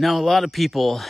Now, a lot of people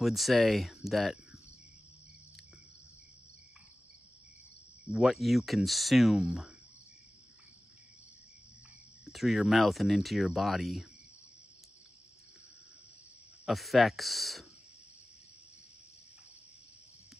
would say that what you consume through your mouth and into your body affects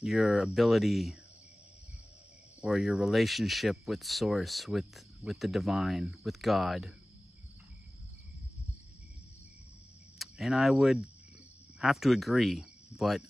your ability or your relationship with source with with the divine with god and i would have to agree but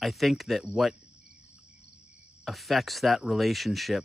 i think that what affects that relationship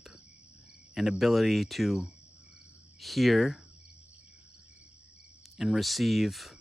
and ability to hear and receive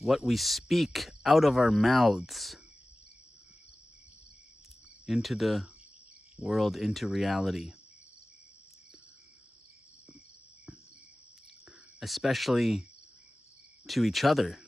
what we speak out of our mouths into the world, into reality. Especially to each other.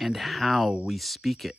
And how we speak it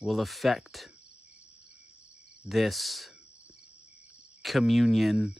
will affect this communion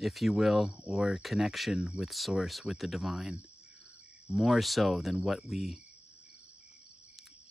if you will, or connection with Source, with the divine, more so than what we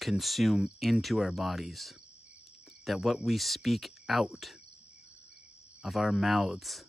consume into our bodies. That what we speak out of our mouths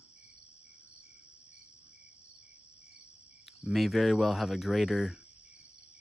may very well have a greater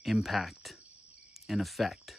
impact and effect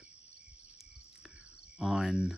on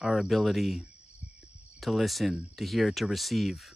our ability to listen, to hear, to receive.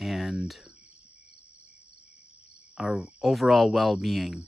And our overall well being.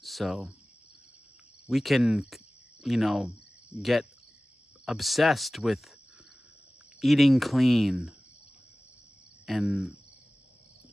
So we can, you know, get obsessed with eating clean and,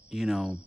you know,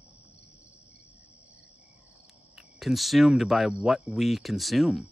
consumed by what we consume.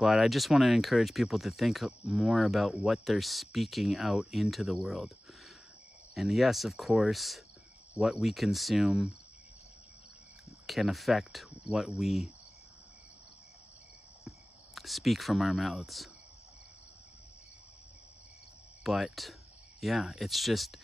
But I just want to encourage people to think more about what they're speaking out into the world. And yes, of course, what we consume can affect what we speak from our mouths. But yeah, it's just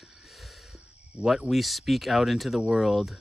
what we speak out into the world,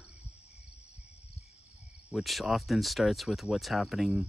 which often starts with what's happening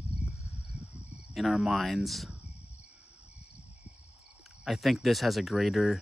in our minds. I think this has a greater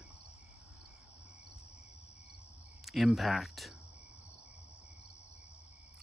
impact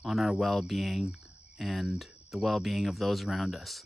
on our well being and the well being of those around us.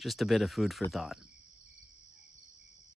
Just a bit of food for thought.